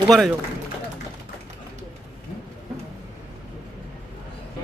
ઊભા રહેજો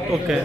ઓકે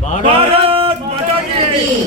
ભારત માતા કી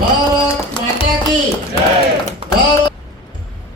ભારત માતા કી ભારત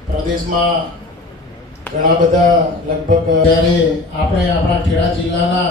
પ્રદેશમાં ઘણા બધા લગભગ ત્યારે આપણે આપણા ખેડા જિલ્લાના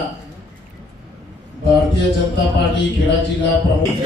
ભારતીય જનતા પાર્ટી ખેડા જિલ્લા પ્રમુખ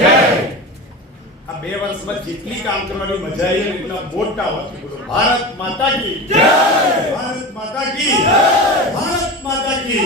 આ બે વર્ષમાં જેટલી કામ કરવાની મજા આવી એટલા મોટા હોય ભારત માતા કી. ભારત માતા કી. ભારત માતા કી.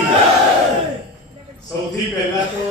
સૌથી પહેલા તો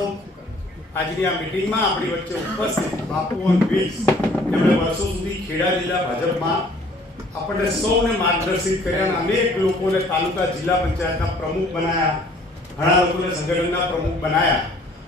આજની આ મીટિંગમાં આપણી વચ્ચે ઉપસ્થિત બાપુ વીસ. જેમણે વર્ષો સુધી ખેડા જિલ્લા ભાજપમાં આપણને સૌને માર્ગદર્શિત કર્યા અને અનેક લોકોને તાલુકા જિલ્લા પંચાયતના પ્રમુખ બનાયા. ઘણા લોકોને સંગઠનના પ્રમુખ બનાયા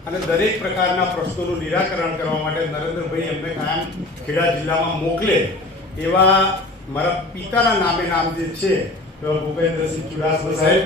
અને દરેક પ્રકારના પ્રશ્નોનું નિરાકરણ કરવા માટે નરેન્દ્રભાઈ એમને કાયમ ખેડા જિલ્લામાં મોકલે એવા મારા પિતાના નામે નામ જે છે ભૂપેન્દ્રસિંહ ચુડાસમા સાહેબ.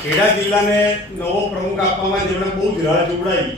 ખેડા જિલ્લાને નવો પ્રમુખ આપવામાં જેમણે બહુ જ રાહ જોવડાવી,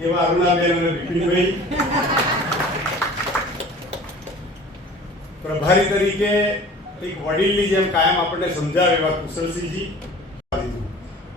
એવા અરુણાબેન અને બિપિનભાઈ પ્રભારી તરીકે એક વડીલની જેમ કાયમ આપણને સમજાવે એવા કુશલસિંહજી.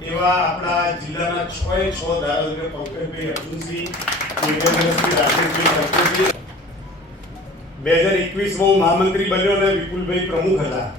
એવા આપણા જિલ્લાના છ એ છ ધારાસભ્ય પંકજભાઈ અર્જુનસિંહ વિરેન્દ્રસિંહ રાકેશભાઈ ઠાકોરજી બે હજાર એકવીસ બહુ મહામંત્રી બન્યો અને વિપુલભાઈ પ્રમુખ હતા.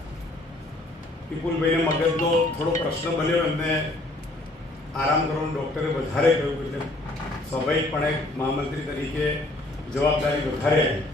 વિપુલભાઈને મગજનો થોડો પ્રશ્ન બન્યો એમને આરામ કરવાનું ડૉક્ટરે વધારે કહ્યું એટલે સ્વાભાવિકપણે મહામંત્રી તરીકે જવાબદારી વધારે આવી.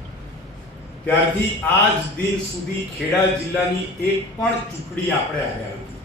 ત્યારથી આજ દિન સુધી ખેડા જિલ્લાની એક પણ ચૂંટણી આપણે હાર્યા નથી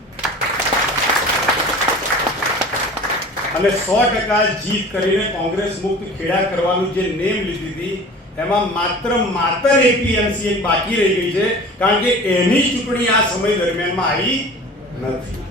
અને સો ટકા જીત કરીને કોંગ્રેસ મુક્ત ખેડા કરવાનું જે નેમ લીધી હતી, એમાં માત્ર માત્ર એપીએમસી એક બાકી રહી ગઈ છે, કારણ કે એની ચૂંટણી આ સમય દરમિયાનમાં આવી નથી.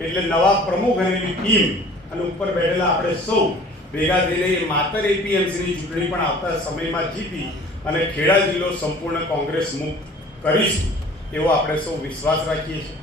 એટલે નવા પ્રમુખ અને ટીમ અને ઉપર બેઠેલા આપણે સૌ ભેગા થઈને માત્ર એપીએમસીની ચૂંટણી પણ આવતા સમયમાં જીતી અને ખેડા જિલ્લો સંપૂર્ણ કોંગ્રેસ મુક્ત કરીશું એવો આપણે સૌ વિશ્વાસ રાખીએ છીએ.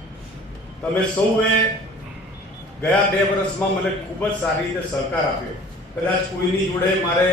તમે સૌએ ગયા બે વર્ષમાં મને ખૂબ જ સારી રીતે સહકાર આપ્યો. કદાચ કોઈની જોડે મારે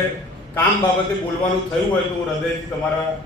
કામ બાબતે બોલવાનું થયું હોય તો હું હૃદયથી તમારા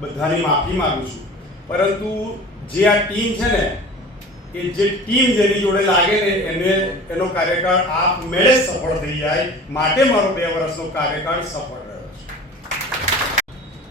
બધાની માફી માગું છું. પરંતુ જે આ ટીમ છે ને, એ જે ટીમ જેની જોડે લાગે ને, એને એનો કાર્યકાળ આપ મેળે સફળ થઈ જાય. માટે મારો બે વર્ષનો કાર્યકાળ સફળ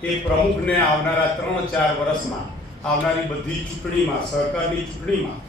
એ પ્રમુખને આવનારા ત્રણ ચાર વર્ષમાં, આવનારી બધી ચૂંટણીમાં, સરકારની ચૂંટણીમાં,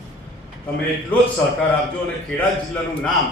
તમે એટલો જ સહકાર આપજો અને ખેડા જિલ્લાનું નામ,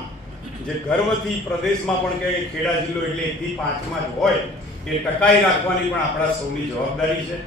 જે ગર્વથી પ્રદેશમાં પણ કહે ખેડા જિલ્લો એટલે એકથી પાંચમાં જ હોય, એ ટકાઈ રાખવાની પણ આપણા સૌની જવાબદારી છે.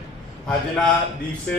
આજના દિવસે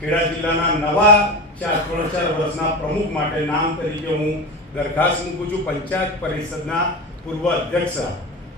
ખેડા જિલ્લાના નવા ચાર, ત્રણ ચાર વર્ષના પ્રમુખ માટે નામ તરીકે હું દરખાસ્ત મૂકું છું. પંચાયત પરિષદના પૂર્વ અધ્યક્ષ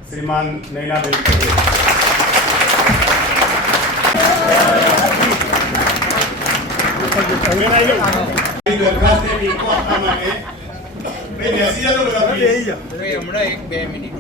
શ્રીમાન નૈનાબેન પટેલ. હમણાં એક બે મિનિટ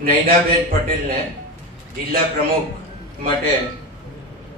નૈનાબેન પટેલને જિલ્લા પ્રમુખ માટે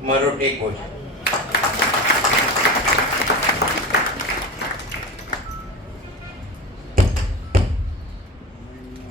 મારો ટેકો છે.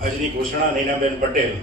આજની ઘોષણા નૈનાબેન પટેલ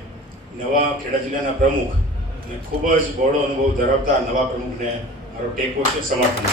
નવા ખેડા જિલ્લાના પ્રમુખ અને ખૂબ જ બહોળો અનુભવ ધરાવતા નવા પ્રમુખને મારો ટેકો છે, સમર્થન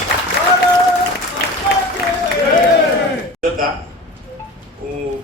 છતાં હું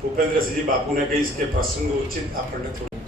ભૂપેન્દ્રસિંહજી બાપુને કહીશ કે પ્રસંગ ઉચિત આપણને થોડું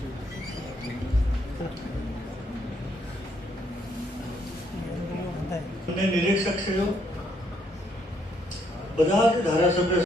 નિરીક્ષક નિરીક્ષકશ્રીઓ બધા જ ધારાસભ્ય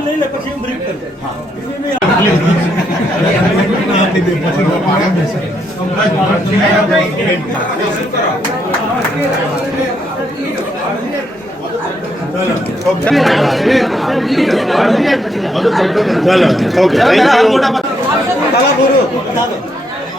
લઈ લે પછી બ્રીફ કરજો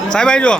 સાહેબ આવી જો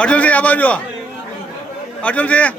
અર્જુનસિંહ આ બાજુ. અર્જુનસિંહ.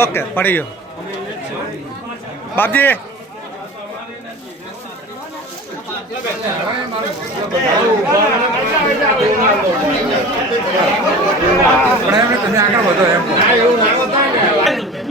ઓકે પડી ગયો. બાપજી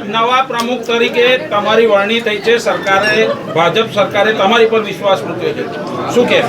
નવા પ્રમુખ તરીકે તમારી વરણી થઈ છે સરકારે ભાજપ સરકારે તમારી પર વિશ્વાસ મૂક્યો છે. શું કે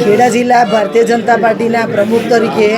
ખેડા જિલ્લા ભારતીય જનતા પાર્ટીના પ્રમુખ તરીકે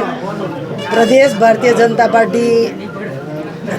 પ્રદેશ ભારતીય જનતા પાર્ટી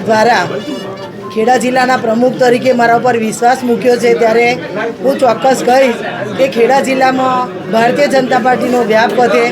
દ્વારા ખેડા જિલ્લાના પ્રમુખ તરીકે મારા ઉપર વિશ્વાસ મૂક્યો છે ત્યારે હું ચોક્કસ કહીશ કે ખેડા જિલ્લામાં ભારતીય જનતા પાર્ટીનો વ્યાપ વધે.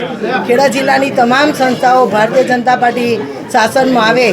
ખેડા જિલ્લાની તમામ સંસ્થાઓ ભારતીય જનતા પાર્ટી શાસનમાં આવે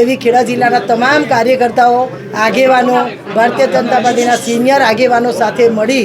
એવી ખેડા જિલ્લાના તમામ કાર્યકર્તાઓ, આગેવાનો, ભારતીય જનતા પાર્ટીના સિનિયર આગેવાનો સાથે મળી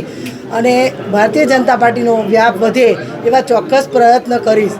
અને ભારતીય જનતા પાર્ટીનો વ્યાપ વધે એવા ચોક્કસ પ્રયત્ન કરીશ.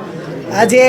આજે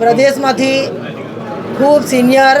પ્રદેશમાંથી ખૂબ સિનિયર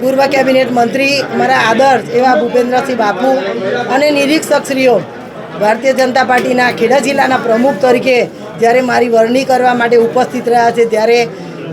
પૂર્વ કેબિનેટ મંત્રી મારા આદર્શ એવા ભૂપેન્દ્રસિંહ બાપુ અને નિરીક્ષકશ્રીઓ, ભારતીય જનતા પાર્ટીના ખેડા જિલ્લાના પ્રમુખ તરીકે જ્યારે મારી વરણી કરવા માટે ઉપસ્થિત રહ્યા છે, ત્યારે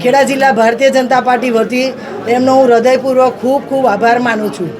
ખેડા જિલ્લા ભારતીય જનતા પાર્ટી વતી એમનો હું હૃદયપૂર્વક ખૂબ ખૂબ આભાર માનું છું.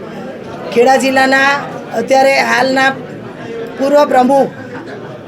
ખેડા જિલ્લાના અત્યારે હાલના પૂર્વ પ્રમુખ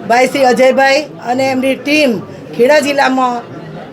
ભાઈ શ્રી અજયભાઈ અને એમની ટીમ ખેડા જિલ્લામાં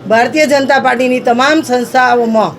ભારતીય જનતા પાર્ટીની તમામ સંસ્થાઓમાં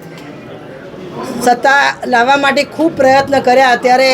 સત્તા લાવવા માટે ખૂબ પ્રયત્ન કર્યા. ત્યારે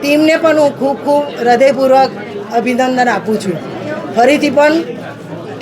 ટીમને પણ હું ખૂબ ખૂબ હૃદયપૂર્વક અભિનંદન આપું છું. ફરીથી પણ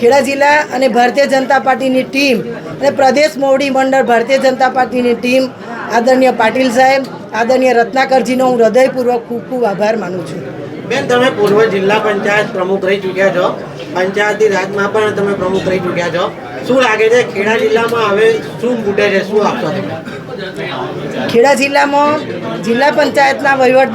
ખેડા જિલ્લા અને ભારતીય જનતા પાર્ટીની ટીમ અને પ્રદેશ મોવડી મંડળ ભારતીય જનતા પાર્ટીની ટીમ આદરણીય પાટીલ સાહેબ, આદરણીય રત્નાકરજીનો હું હૃદયપૂર્વક ખૂબ ખૂબ આભાર માનું છું. બેન, તમે પૂર્વ જિલ્લા પંચાયત પ્રમુખ રહી ચૂક્યા છો. પંચાયતી રાજમાં પણ તમે પ્રમુખ રહી ચૂક્યા છો. શું લાગે છે, ખેડા જિલ્લામાં હવે શું મૂટે છે? શું આપશો તમે? ખેડા જિલ્લામાં જિલ્લા પંચાયતના વહીવટ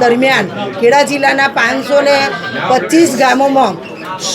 દરમિયાન ખેડા જિલ્લાના પાંચસો ને પચીસ ગામોમાં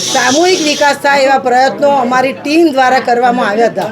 સામૂહિક વિકાસ થાય એવા પ્રયત્નો અમારી ટીમ દ્વારા કરવામાં આવ્યા હતા.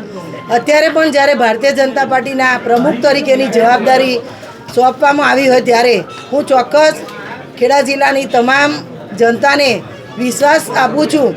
અત્યારે પણ જ્યારે ભારતીય જનતા પાર્ટીના પ્રમુખ તરીકેની જવાબદારી સોંપવામાં આવી હોય ત્યારે હું ચોક્કસ ખેડા જિલ્લાની તમામ જનતાને વિશ્વાસ આપું છું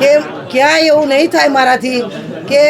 કે ક્યાંય એવું નહીં થાય મારાથી કે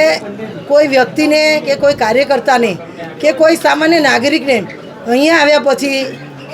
કોઈ વ્યક્તિને કે કોઈ કાર્યકર્તાને કે કોઈ સામાન્ય નાગરિકને અહીંયા આવ્યા પછી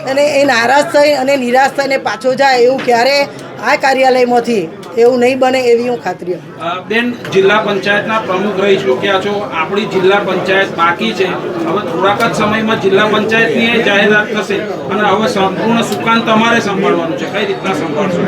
અને એ નારાજ થઈ અને નિરાશ થઈને પાછો જાય એવું ક્યારે આ કાર્યાલયમાંથી એવું નહીં બને એવી હું ખાતરી આપું. બેન જિલ્લા પંચાયતના પ્રમુખ રહી ચૂક્યા છો. આપણી જિલ્લા પંચાયત બાકી છે. હવે થોડાક જ સમયમાં જિલ્લા પંચાયતની જાહેરાત થશે અને હવે સંપૂર્ણ સુકાન તમારે સંભાળવાનું છે. કઈ રીતના સંભાળશો?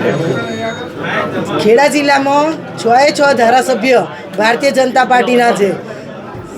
ખેડા જિલ્લામાં છ એ છ ધારાસભ્ય ભારતીય જનતા પાર્ટીના છે.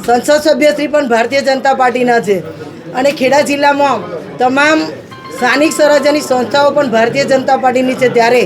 સંસદ સભ્યશ્રી પણ ભારતીય જનતા પાર્ટીના છે. અને ખેડા જિલ્લામાં તમામ સ્થાનિક સ્વરાજ્યની સંસ્થાઓ પણ ભારતીય જનતા પાર્ટીની છે. ત્યારે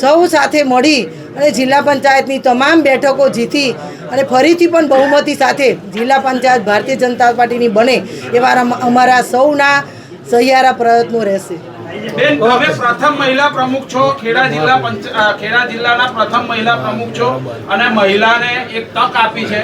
સૌ સાથે મળી અને જિલ્લા પંચાયતની તમામ બેઠકો જીતી અને ફરીથી પણ બહુમતી સાથે જિલ્લા પંચાયત ભારતીય જનતા પાર્ટીની બને એવા અમારા સૌના સહિયારા પ્રયત્નો રહેશે. બેન તમે પ્રથમ મહિલા પ્રમુખ છો ખેડા જિલ્લા ખેડા જિલ્લાના પ્રથમ મહિલા પ્રમુખ છો અને મહિલાને એક તક આપી છે.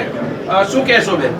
શું કહેશો બેન?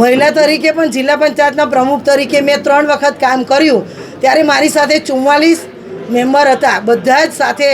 મહિલા તરીકે પણ જિલ્લા પંચાયતના પ્રમુખ તરીકે મેં ત્રણ વખત કામ કર્યું. ત્યારે મારી સાથે ચુમ્માલીસ મેમ્બર હતા. બધા જ સાથે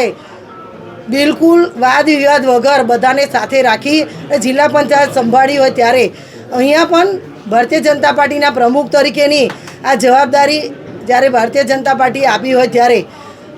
બિલકુલ વાદ વિવાદ વગર બધાને સાથે રાખી જિલ્લા પંચાયત સંભાળી હોય ત્યારે અહીંયા પણ ભારતીય જનતા પાર્ટીના પ્રમુખ તરીકેની આ જવાબદારી જ્યારે ભારતીય જનતા પાર્ટીએ આપી હોય ત્યારે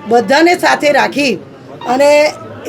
બધાને સાથે રાખી અને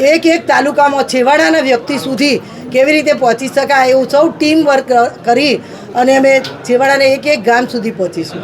એક એક તાલુકામાં છેવાડાના વ્યક્તિ સુધી કેવી રીતે પહોંચી શકાય એવું સૌ ટીમ વર્ક કરી અને અમે છેવાડાને એક એક ગામ સુધી પહોંચીશું.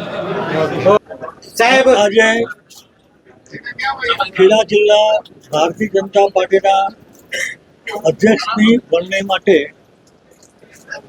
સાહેબ આજે ખેડા જિલ્લા ભારતીય જનતા પાર્ટીના અધ્યક્ષની વરણી માટે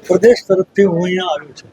પ્રદેશ તરફથી હું અહીંયા આવ્યો છું.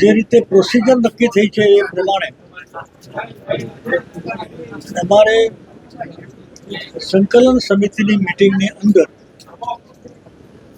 જે રીતે પ્રોસિજર નક્કી થઈ છે એ પ્રમાણે અમારે સંકલન સમિતિની મિટિંગની અંદર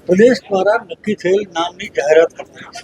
પ્રદેશ દ્વારા નક્કી થયેલ નામની જાહેરાત કરવાની છે.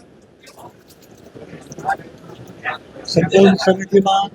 સંકલન સમિતિમાં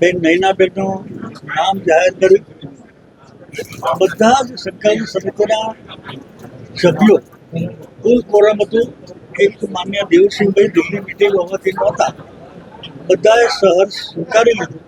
બેન નૈનાબેનનું નામ જાહેર કર્યું. બધા જ સંકલન સમિતિના સભ્યો કુલ કોરમ હતું. એક માન્ય દેવસિંહભાઈ દિલ્હી મિટિંગ હોવાથી નહોતા. બધાએ સહર સ્વીકારી લીધું.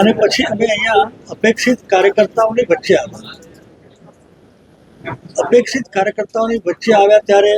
અને પછી અમે અહીંયા અપેક્ષિત કાર્યકર્તાઓની વચ્ચે આવ્યા. અપેક્ષિત કાર્યકર્તાઓની વચ્ચે આવ્યા ત્યારે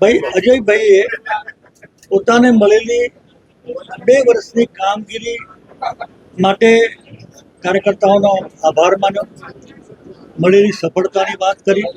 ભાઈ અજયભાઈએ પોતાને મળેલી બે વર્ષની કામગીરી માટે કાર્યકર્તાઓનો આભાર માન્યો. મળેલી સફળતાની વાત કરી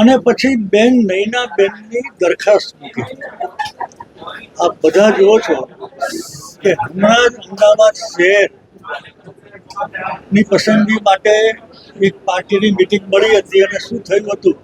અને પછી બેન નૈના બેનની દરખાસ્ત મૂકી. આપ બધા જુઓ છો કે હમણાં જ અમદાવાદ શહેરની પસંદગી માટે એક પાર્ટીની મિટિંગ મળી હતી અને શું થયું હતું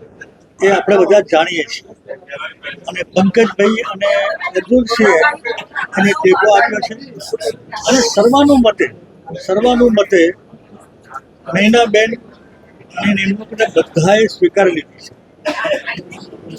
એ આપણે બધા જાણીએ છીએ. અને પંકજભાઈ અને અર્જુનસિંહે એને ટેકો આપ્યો છે. અને સર્વાનુમતે સર્વાનુમતે નૈનાબેનની નિમણૂકને બધાએ સ્વીકારી લીધી છે.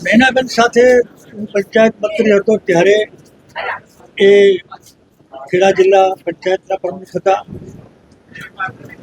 મહિનાબેન સાથે હું પંચાયત મંત્રી હતો ત્યારે એ ખેડા જિલ્લા પંચાયતના પ્રમુખ હતા.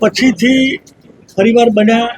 પછીથી ફરીવાર બન્યા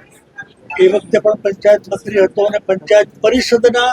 એ વખતે પણ પંચાયત મંત્રી હતો અને પંચાયત પરિષદના,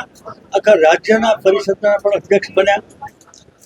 આખા રાજ્યના પરિષદના પણ અધ્યક્ષ બન્યા.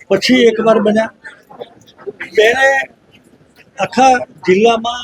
પછી એકવાર બન્યા. તેણે આખા જિલ્લામાં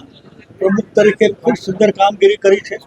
પ્રમુખ તરીકે ખૂબ સુંદર કામગીરી કરી છે.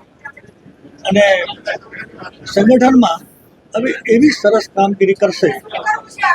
અને સંગઠનમાં હવે એવી સરસ કામગીરી કરશે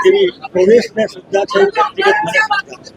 એવી પ્રદેશને શ્રદ્ધા છે, વ્યક્તિગત મને શ્રદ્ધા છે.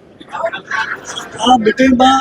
આ મિટિંગમાં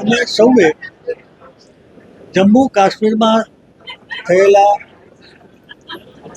અમે સૌએ જમ્મુ કાશ્મીરમાં થયેલા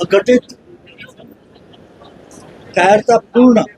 અઘટિત કાયરતાપૂર્ણ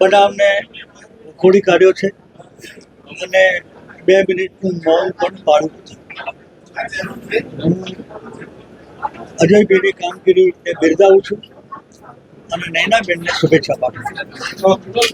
બનાવને ખોડી કાઢ્યો છે અને બે મિનિટનું મૌન પણ પાડ્યું છે. હું અજયભાઈની કામગીરીને બિરદાવું છું અને નૈનાબેનને શુભેચ્છા પાઠવું છું.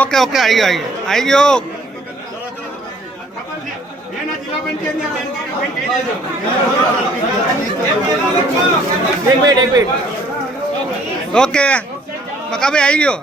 ઓકે ઓકે આવી ગયો આવી ગયો. ઓકે મકાભાઈ આવી ગયો.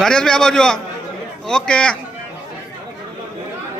રાજેશભાઈ આ બાજુ. ઓકે.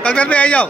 કલ્પેશભાઈ આવી જાઓ.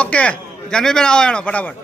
ઓકે. જાનવીબેન, આવો એનો, ફટાફટ.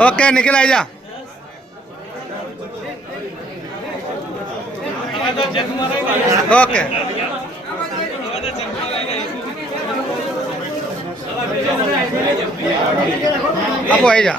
ઓકે, નિખિલ આવી જા. ઓકે. આપો આવી જા.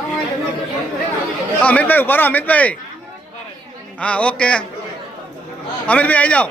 અમિતભાઈ ઊભા રહો, અમિતભાઈ. હા, ઓકે. અમિતભાઈ આવી જાઓ.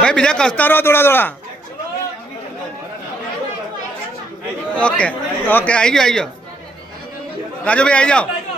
ભાઈ, બીજા કસતા રહો થોડા થોડા. ઓકે ઓકે આવી ગયો આવી ગયો. રાજુભાઈ આવી જાઓ.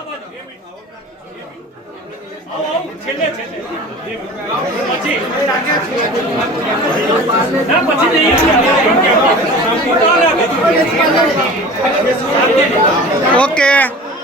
ઓકે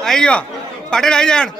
આવી ગયો. પાટેલ આવી જાણ.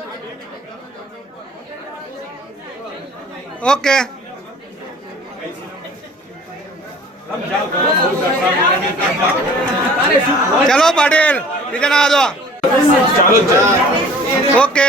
ઓકે. ચલો પાટીલ બીજા ના દો ઓકે.